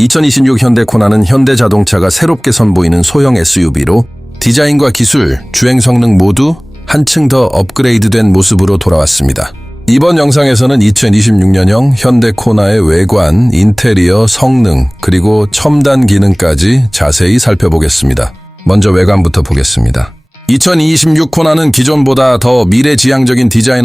2026 현대 코나는 현대 자동차가 새롭게 선보이는 소형 SUV로 디자인과 기술, 주행 성능 모두 한층 더 업그레이드된 모습으로 돌아왔습니다. 이번 영상에서는 2026년형 현대 코나의 외관, 인테리어, 성능, 그리고 첨단 기능까지 자세히 살펴보겠습니다. 먼저 외관부터 보겠습니다. 2026 코나는 기존보다 더 미래지향적인 디자인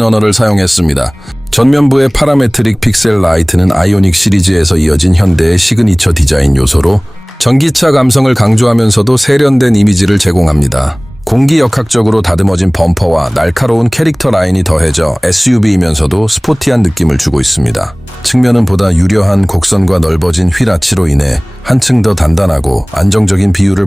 언어를 사용했습니다. 전면부의 파라메트릭 픽셀 라이트는 아이오닉 시리즈에서 이어진 현대의 시그니처 디자인 요소로 전기차 감성을 강조하면서도 세련된 이미지를 제공합니다. 공기역학적으로 다듬어진 범퍼와 날카로운 캐릭터 라인이 더해져 SUV이면서도 스포티한 느낌을 주고 있습니다. 측면은 보다 유려한 곡선과 넓어진 휠아치로 인해 한층 더 단단하고 안정적인 비율을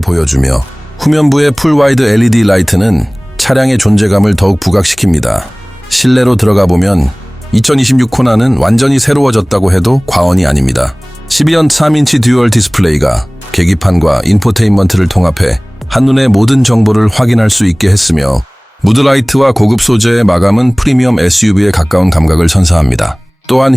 보여주며 후면부의 풀와이드 LED 라이트는 차량의 존재감을 더욱 부각시킵니다. 실내로 들어가 보면 2026 코나는 완전히 새로워졌다고 해도 과언이 아닙니다. 12연 3인치 듀얼 디스플레이가 계기판과 인포테인먼트를 통합해 한눈에 모든 정보를 확인할 수 있게 했으며 무드라이트와 고급 소재의 마감은 프리미엄 SUV에 가까운 감각을 선사합니다. 또한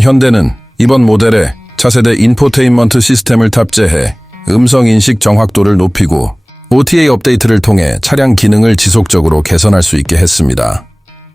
현대는 이번 모델에 차세대 인포테인먼트 시스템을 탑재해 음성 인식 정확도를 높이고 OTA 업데이트를 통해 차량 기능을 지속적으로 개선할 수 있게 했습니다.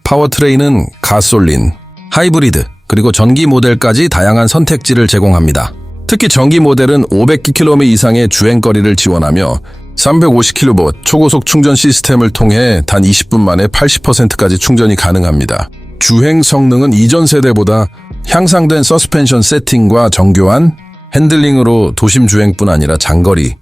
파워트레인은 가솔린, 하이브리드, 그리고 전기 모델까지 다양한 선택지를 제공합니다. 특히 전기 모델은 500km 이상의 주행거리를 지원하며 350kV 초고속 충전 시스템을 통해 단 20분 만에 80%까지 충전이 가능합니다. 주행 성능은 이전 세대보다 향상된 서스펜션 세팅과 정교한 핸들링으로 도심 주행뿐 아니라 장거리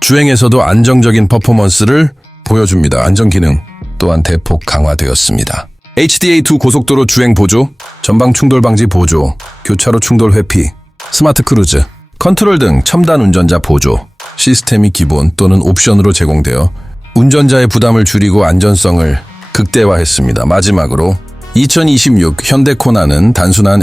주행에서도 안정적인 퍼포먼스를 보여줍니다. 안전 기능 또한 대폭 강화되었습니다. HDA2 고속도로 주행 보조, 전방 충돌 방지 보조, 교차로 충돌 회피, 스마트 크루즈, 컨트롤 등 첨단 운전자 보조, 시스템이 기본 또는 옵션으로 제공되어 운전자의 부담을 줄이고 안전성을 극대화했습니다. 마지막으로 2026 현대 코나는 단순한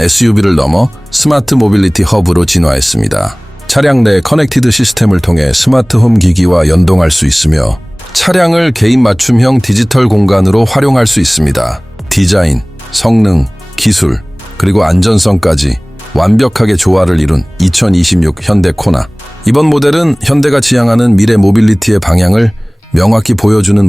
SUV를 넘어 스마트 모빌리티 허브로 진화했습니다. 차량 내 커넥티드 시스템을 통해 스마트 홈 기기와 연동할 수 있으며 차량을 개인 맞춤형 디지털 공간으로 활용할 수 있습니다. 디자인, 성능, 기술, 그리고 안전성까지 완벽하게 조화를 이룬 2026 현대 코나. 이번 모델은 현대가 지향하는 미래 모빌리티의 방향을 명확히 보여주는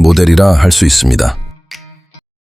모델이라 할 수 있습니다.